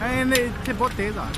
哎那这包得咋